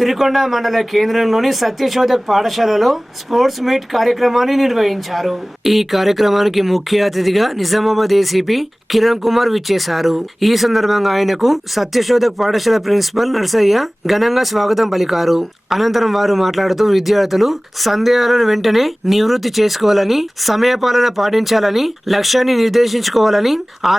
సిరికొండ మండల కేంద్రంలోని సత్యశోధక్ పాఠశాలలో స్పోర్ట్స్ మీట్ కార్యక్రమాన్ని నిర్వహించారు. ఈ కార్యక్రమానికి ముఖ్య అతిథిగా నిజామాబాద్ ఏసీపీ కిరణ్ కుమార్ విచ్చేశారు. ఈ సందర్భంగా ఆయనకు సత్యశోధక్ పాఠశాల ప్రిన్సిపల్ నర్సయ్య ఘనంగా స్వాగతం పలికారు. అనంతరం వారు మాట్లాడుతూ విద్యార్థులు సందేహాలను వెంటనే నివృత్తి చేసుకోవాలని సమయపాలన పాటించాలని లక్ష్యాన్ని నిర్దేశించుకోవాలని ఆ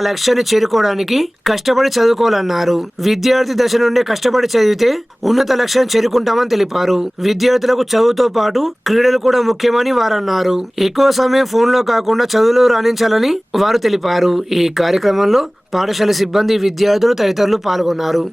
లక్ష్యాన్ని చేరుకోవడానికి కష్టపడి చదువుకోవాలన్నారు. విద్యార్థి దశ నుండే కష్టపడి చదివితే ఉన్నత లక్ష్యం చేరుకుంటామని తెలిపారు. విద్యార్థులకు చదువుతో పాటు క్రీడలు కూడా ముఖ్యమని వారన్నారు. ఎక్కువ సమయం ఫోన్లో కాకుండా చదువులో రాణించాలని వారు తెలిపారు. ఈ కార్యక్రమంలో పాఠశాల సిబ్బంది విద్యార్థులు తదితరులు పాల్గొన్నారు.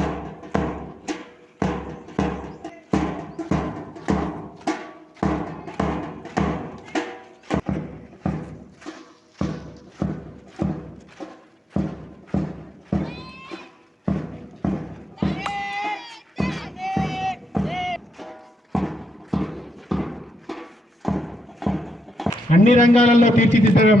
అన్ని రంగాలలో తీర్చిదిద్దడం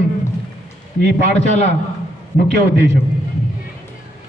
ఈ పాఠశాల ముఖ్య ఉద్దేశం.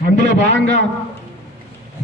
అందులో భాగంగా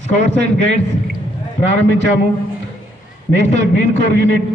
స్కౌట్స్ అండ్ గైడ్స్ ప్రారంభించాము. నేషనల్ గ్రీన్ కోర్ యూనిట్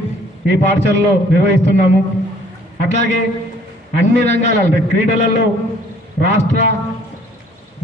ఈ పాఠశాలలో నిర్వహిస్తున్నాము. అట్లాగే అన్ని రంగాల అంటే క్రీడలలో రాష్ట్ర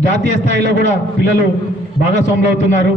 జాతీయ స్థాయిలో కూడా పిల్లలు భాగస్వాములు అవుతున్నారు.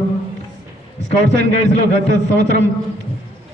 స్కౌట్స్ అండ్ గైడ్స్లో గత సంవత్సరం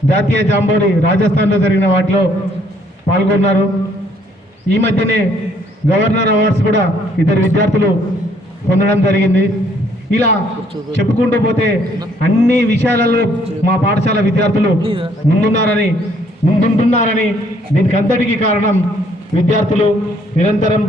జాతీయ జాంబోరి రాజస్థాన్లో జరిగిన వాటిలో పాల్గొన్నారు. ఈ మధ్యనే గవర్నర్ అవార్డ్స్ కూడా ఇద్దరు విద్యార్థులు పొందడం జరిగింది. ఇలా చెప్పుకుంటూ పోతే అన్ని విషయాలలో మా పాఠశాల విద్యార్థులు ముందున్నారని ముందుంటున్నారని దీనికి అంతటికీ కారణం విద్యార్థులు నిరంతరం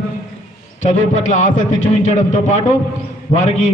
చదువు పట్ల ఆసక్తి చూపించడంతో పాటు వారికి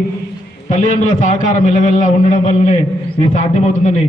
తల్లిదండ్రుల సహకారం ఎల్లవెల్లా ఉండడం వల్లనే ఇది సాధ్యమవుతుందని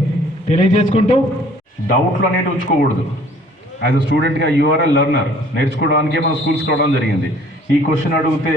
తెలియజేసుకుంటూ డౌట్లు అనేవి ఉంచుకోకూడదు. యాజ్ అ స్టూడెంట్గా యూఆర్ అ లెర్నర్ నేర్చుకోవడానికే మనం స్కూల్స్కి రావడం జరిగింది. ఈ క్వశ్చన్ అడిగితే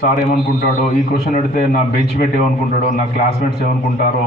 సార్ ఏమనుకుంటాడో? ఈ క్వశ్చన్ అడిగితే నా బెంచ్ మేట్ ఏమనుకుంటాడో? నా క్లాస్మేట్స్ ఏమనుకుంటారో?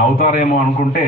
నవ్వుతారేమో అనుకుంటే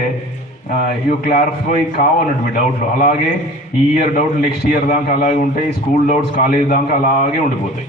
ఇవి క్లారిఫై కావన్నట్టు మీ డౌట్లు అలాగే ఈ ఇయర్ డౌట్ నెక్స్ట్ ఇయర్ దాకా అలాగే ఉంటాయి స్కూల్ డౌట్స్ కాలేజ్ దాకా అలాగే ఉండిపోతాయి.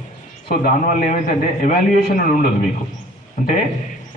సో దానివల్ల ఏమైందంటే ఎవాల్యుయేషన్ అని ఉండదు మీకు. అంటే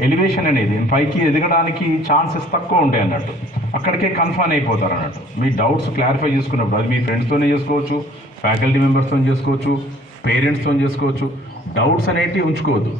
ఎలివేషన్ అనేది పైకి ఎదగడానికి ఛాన్సెస్ తక్కువ ఉంటాయి అన్నట్టు. అక్కడికే కన్ఫర్మ్ అయిపోతారు అన్నట్టు. మీ డౌట్స్ క్లారిఫై చేసుకున్నప్పుడు అది మీ ఫ్రెండ్స్తోనే చేసుకోవచ్చు ఫ్యాకల్టీ మెంబర్స్తో చేసుకోవచ్చు పేరెంట్స్తో చేసుకోవచ్చు. డౌట్స్ అనేటివి ఉంచుకోవద్దు.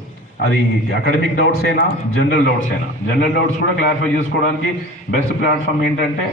అది అకాడమిక్ డౌట్స్ అయినా జనరల్ డౌట్స్ అయినా. జనరల్ డౌట్స్ కూడా క్లారిఫై చేసుకోవడానికి బెస్ట్ ప్లాట్ఫామ్ ఏంటంటే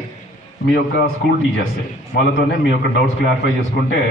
మీ యొక్క స్కూల్ టీచర్సే వాళ్ళతోనే మీ యొక్క డౌట్స్ క్లారిఫై చేసుకుంటే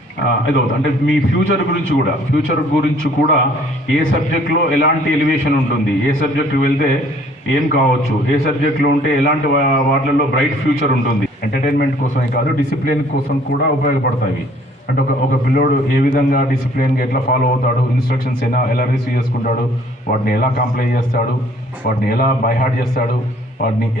ఇదవుతుంది అంటే మీ ఫ్యూచర్ గురించి కూడా ఫ్యూచర్ గురించి కూడా ఏ సబ్జెక్ట్లో ఎలాంటి ఎలివేషన్ ఉంటుంది? ఏ సబ్జెక్ట్కి వెళ్తే ఏం కావచ్చు? ఏ సబ్జెక్ట్లో ఉంటే ఎలాంటి వా- వాటిలలో బ్రైట్ ఫ్యూచర్ ఉంటుంది? ఎంటర్టైన్మెంట్ కోసమే కాదు డిసిప్లిన్ కోసం కూడా ఉపయోగపడతాయి. అంటే ఒక ఒక పిల్లోడు ఏ విధంగా డిసిప్లిన్గా ఎట్లా ఫాలో అవుతాడు? ఇన్స్ట్రక్షన్స్ ఎలా ఎలా రిసీవ్ చేసుకుంటాడు? వాటిని ఎలా కంప్లైంట్ చేస్తాడు? వాటిని ఎలా బైహార్ట్ చేస్తాడు? వాటిని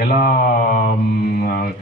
ఎలా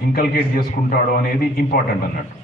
ఇంకల్కేట్ చేసుకుంటాడు అనేది ఇంపార్టెంట్ అన్నట్టు.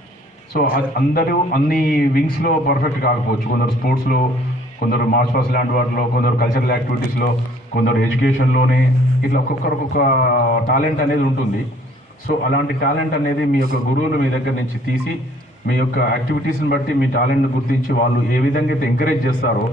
సో అది అందరూ అన్ని వింగ్స్లో పర్ఫెక్ట్ కాకపోవచ్చు. కొందరు స్పోర్ట్స్లో కొందరు మార్చ్ పాస్ లాంటి వాటిలో కొందరు కల్చరల్ యాక్టివిటీస్లో కొందరు ఎడ్యుకేషన్లోనే ఇట్లా ఒక్కొక్కరు ఒక్కొక్క టాలెంట్ అనేది ఉంటుంది. సో అలాంటి టాలెంట్ అనేది మీ యొక్క గురువులు మీ దగ్గర నుంచి తీసి మీ యొక్క యాక్టివిటీస్ని బట్టి మీ టాలెంట్ని గుర్తించి వాళ్ళు ఏ విధంగా అయితే ఎంకరేజ్ చేస్తారో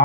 ఆ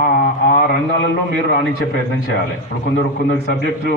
ఆ రంగాలలో మీరు రాణించే ప్రయత్నం చేయాలి. ఇప్పుడు కొందరు కొందరికి సబ్జెక్టు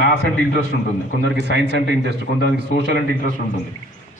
మ్యాథ్స్ అంటే ఇంట్రెస్ట్ ఉంటుంది. కొందరికి సైన్స్ అంటే ఇంట్రెస్ట్ కొందరికి సోషల్ అంటే ఇంట్రెస్ట్ ఉంటుంది.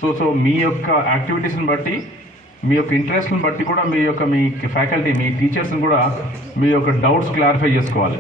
సో సో మీ యొక్క యాక్టివిటీస్ని బట్టి మీ యొక్క ఇంట్రెస్ట్ని బట్టి కూడా మీ యొక్క మీ ఫ్యాకల్టీ మీ టీచర్స్ని కూడా మీ యొక్క డౌట్స్ క్లారిఫై చేసుకోవాలి.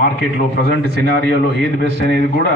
మార్కెట్లో ప్రజెంట్ సినారియోలో ఏది బెస్ట్ అనేది కూడా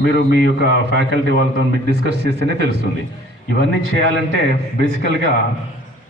మీరు మీ యొక్క ఫ్యాకల్టీ వాళ్ళతో మీరు డిస్కస్ చేస్తేనే తెలుస్తుంది. ఇవన్నీ చేయాలంటే బేసికల్గా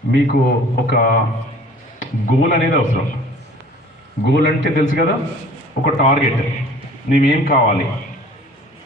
మీకు ఒక గోల్ అనేది అవసరం. గోల్ అంటే తెలుసు కదా? ఒక టార్గెట్ నీవేం కావాలి?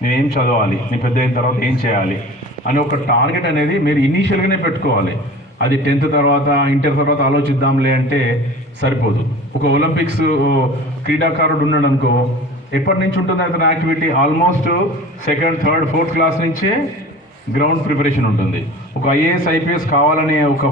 నేనేం చదవాలి? నేను పెద్ద అయిన తర్వాత ఏం చేయాలి? అని ఒక టార్గెట్ అనేది మీరు ఇనీషియల్గానే పెట్టుకోవాలి. అది టెన్త్ తర్వాత ఇంటర్ తర్వాత ఆలోచిద్దాంలే అంటే సరిపోదు. ఒక ఒలింపిక్స్ క్రీడాకారుడు ఉన్నాడు అనుకో ఎప్పటి నుంచి ఉంటుంది అతని activity? Almost second third fourth class నుంచే గ్రౌండ్ ప్రిపరేషన్ ఉంటుంది. ఒక ఐఏఎస్ ఐపీఎస్ కావాలనే ఒక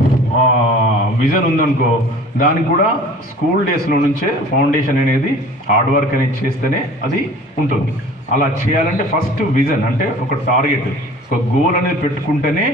విజన్ ఉందనుకో దానికి కూడా స్కూల్ డేస్లో నుంచే ఫౌండేషన్ అనేది హార్డ్ వర్క్ అనేది చేస్తేనే అది ఉంటుంది. అలా చేయాలంటే ఫస్ట్ విజన్ అంటే ఒక టార్గెట్ ఒక గోల్ అనేది పెట్టుకుంటేనే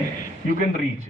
యూ కెన్ రీచ్